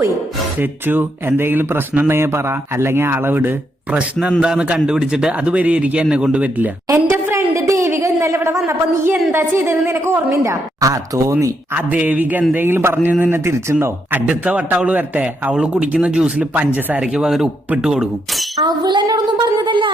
പോയി. ചെച്ചു എന്തെങ്കിലും പ്രശ്നം ഉണ്ടെങ്കിൽ പറ. അല്ലെങ്കിൽ അളവിട്. വിട് പ്രശ്നം എന്താന്ന് കണ്ടുപിടിച്ചിട്ട് അത് പരിഹരിക്കാൻ എന്നെ കൊണ്ട് പറ്റില്ല. എന്റെ ഫ്രണ്ട് ദേവിക ഇന്നലെ ഇവിടെ വന്നപ്പോ നീ എന്താ ചെയ്തെന്ന് നിനക്ക് ഓർമ്മയില്ല? ആ തോന്നി. ആ ദേവിക എന്തെങ്കിലും പറഞ്ഞു നിന്നെ തിരിച്ചുണ്ടാവും അടുത്ത വട്ടം അവൾ വരട്ടെ. അവൾ കുടിക്കുന്ന ജ്യൂസിൽ പഞ്ചസാരയ്ക്ക് പകരം ഉപ്പിട്ട് കൊടുക്കും. അവൾ എന്നോടൊന്നും പറഞ്ഞതല്ല.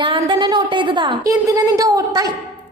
ഞാൻ തന്നെ നോട്ട് ചെയ്തതാ. എന്തിനാ നിന്റെ ഓട്ട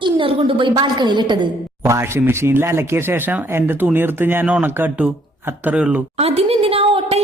ഇന്നർ കൊണ്ടുപോയി ബാൽക്കണിയിൽ ഇട്ടത്? വാഷിംഗ് മെഷീനിൽ അലക്കിയ ശേഷം എന്റെ തുണിയെടുത്ത് ഞാൻ ഉണക്കാട്ടു അത്രേ ഉള്ളൂ. ഓട്ട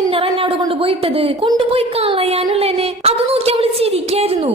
ഇന്നർ എന്നെ അവിടെ കൊണ്ടുപോയി ഇട്ടത് കൊണ്ടുപോയി കളയാനുള്ളതിനെ. അത് നോക്കി അവൾ ചിരിക്കായിരുന്നു.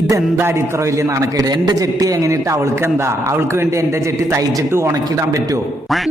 ഇതെന്താടി ഇത്ര വലിയ നാണക്കേട്? എന്റെ ചെട്ടി എങ്ങനെയിട്ട് അവൾക്ക് എന്താ? അവൾക്ക് വേണ്ടി എന്റെ ചെട്ടി തയ്ച്ചിട്ട് ഉണക്കിടാൻ പറ്റുമോ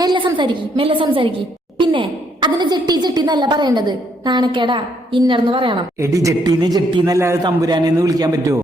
മെല്ലെ സംസാരിക്കി മെല്ലെ സംസാരിക്കി. പിന്നെ അതിന് ജെട്ടി ജെട്ടി എന്നല്ല പറയേണ്ടത്. നാണക്കേടാ ഇന്നർന്ന് പറയണം. എടി ജെട്ടീനെ എന്നല്ലാതെ തമ്പുരാനെന്ന് വിളിക്കാൻ പറ്റുമോ